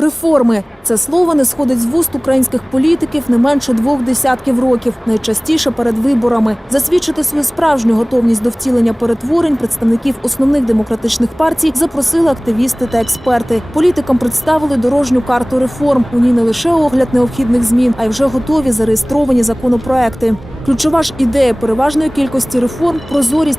Реформи це слово не сходить з вуст українських політиків не менше двох десятків років, найчастіше перед виборами. Засвідчити свою справжню готовність до втілення перетворень представників основних демократичних партій запросили активісти та експерти. Політикам представили дорожню карту реформ. У ній не лише огляд необхідних змін, а й вже готові зареєстровані законопроекти. Ключова ж ідея переважної кількості реформ прозорість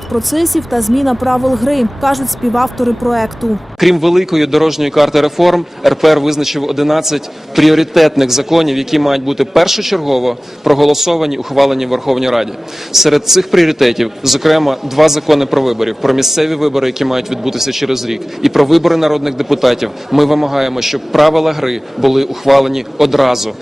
процесів та зміна правил гри, кажуть співавтори проекту. Крім великої дорожньої карти реформ, РПР визначив 11 пріоритетних законів, які мають бути першочергово проголосовані, ухвалені в Верховній Раді. Серед цих пріоритетів, зокрема, два закони про виборів: про місцеві вибори, які мають відбутися через рік, і про вибори народних депутатів. Ми вимагаємо, щоб правила гри були ухвалені одразу,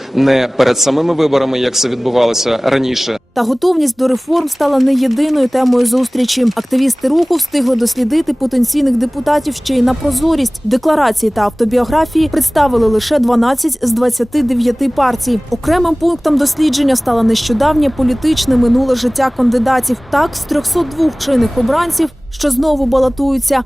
не перед самими виборами, як це відбувалося раніше. Та готовність до реформ стала не єдиною темою зустрічі. Активісти руху встигли дослідити потенційних депутатів ще й на прозорість. Декларації та автобіографії представили лише 12 з 29 партій. Окремим пунктом дослідження стало нещодавнє політичне минуле життя кандидатів. Так, з 302 чинних обранців. Що знову балотуються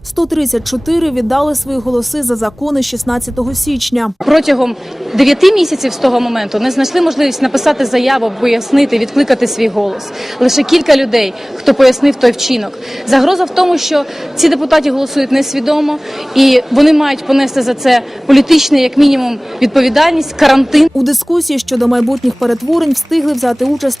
134 віддали свої голоси за закони 16 січня. протягом 9 місяців з того моменту не знайшли можливість написати заяву, пояснити, відкликати свій голос. Лише кілька людей, хто пояснив той вчинок. Загроза в тому, що ці депутати голосують несвідомо, і вони мають понести за це політичну, як мінімум, відповідальність, карантин. У дискусії щодо майбутніх перетворень встигли взяти участь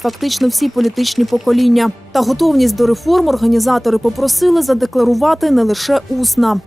фактично всі політичні покоління. Та готовність до реформ організатори попросили задекларувати не лише усно.